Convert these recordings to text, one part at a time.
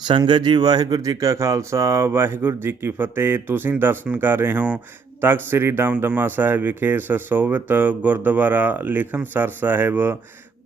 ਸੰਗਤ ਜੀ, ਵਾਹਿਗੁਰੂ ਜੀ ਕਾ ਖਾਲਸਾ, ਵਾਹਿਗੁਰੂ ਜੀ ਕੀ ਫਤਿਹ। ਤੁਸੀਂ ਦਰਸ਼ਨ ਕਰ ਰਹੇ ਹੋ ਤਖਤ ਸ੍ਰੀ ਦਮਦਮਾ ਸਾਹਿਬ ਵਿਖੇ ਸਸੋਵਿਤ ਗੁਰਦੁਆਰਾ ਲਿਖਨਸਰ ਸਾਹਿਬ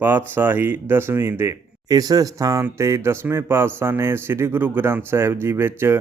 ਪਾਤਸ਼ਾਹੀ ਦਸਵੀਂ ਦੇ। ਇਸ ਸਥਾਨ ਤੇ ਦਸਵੇਂ ਪਾਤਸ਼ਾਹ ਨੇ ਸ੍ਰੀ ਗੁਰੂ ਗ੍ਰੰਥ ਸਾਹਿਬ ਜੀ ਵਿੱਚ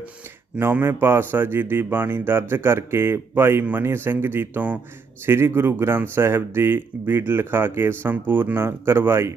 ਨੌਵੇਂ ਪਾਤਸ਼ਾਹ ਜੀ ਦੀ ਬਾਣੀ ਦਰਜ ਕਰਕੇ ਭਾਈ ਮਨੀ ਸਿੰਘ ਜੀ ਤੋਂ ਸ੍ਰੀ ਗੁਰੂ ਗ੍ਰੰਥ ਸਾਹਿਬ ਦੀ ਬੀੜ ਲਿਖਾ ਕੇ ਸੰਪੂਰਨ ਕਰਵਾਈ।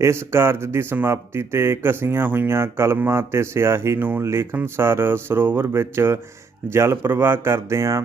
ਇਸ ਕਾਰਜ ਦੀ ਸਮਾਪਤੀ ਤੇ ਘਸੀਆਂ ਹੋਈਆਂ ਕਲਮਾਂ ਤੇ ਸਿਆਹੀ ਨੂੰ ਲੇਖਨਸਾਰ ਸਰੋਵਰ ਵਿੱਚ ਜਲ ਪ੍ਰਵਾਹ ਕਰਦਿਆਂ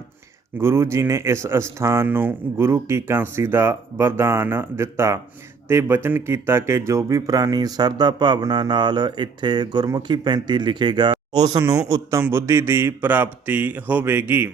ਗੁਰੂ ਜੀ ਨੇ ਇਸ ਅਸਥਾਨ ਨੂੰ ਗੁਰੂ ਕੀ ਕਾਂਸੀ ਦਾ ਵਰਦਾਨ ਦਿੱਤਾ ਤੇ ਬਚਨ ਕੀਤਾ ਕਿ ਜੋ ਵੀ ਪ੍ਰਾਨੀ ਸਰਦਾ ਭਾਵਨਾ ਨਾਲ ਇੱਥੇ ਗੁਰਮੁਖੀ ਪੈਂਤੀ ਲਿਖੇਗਾ, ਉਸ ਨੂੰ ਉੱਤਮ ਬੁੱਧੀ ਦੀ ਪ੍ਰਾਪਤੀ ਹੋਵੇਗੀ।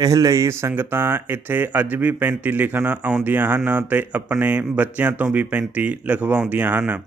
ਇਹ ਲਈ ਸੰਗਤਾਂ ਇੱਥੇ ਅੱਜ ਵੀ 35 ਲਿਖਣ ਆਉਂਦੀਆਂ ਹਨ ਅਤੇ ਆਪਣੇ ਬੱਚਿਆਂ ਤੋਂ ਵੀ 35 ਲਿਖਵਾਉਂਦੀਆਂ ਹਨ।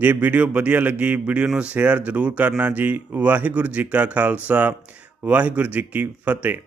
ਜੇ ਵੀਡੀਓ ਵਧੀਆ ਲੱਗੀ, ਵੀਡੀਓ ਨੂੰ ਸ਼ੇਅਰ ਜ਼ਰੂਰ ਕਰਨਾ ਜੀ। ਵਾਹਿਗੁਰੂ ਜੀ ਕਾ ਖਾਲਸਾ, ਵਾਹਿਗੁਰੂ ਜੀ ਕੀ ਫਤਿਹ।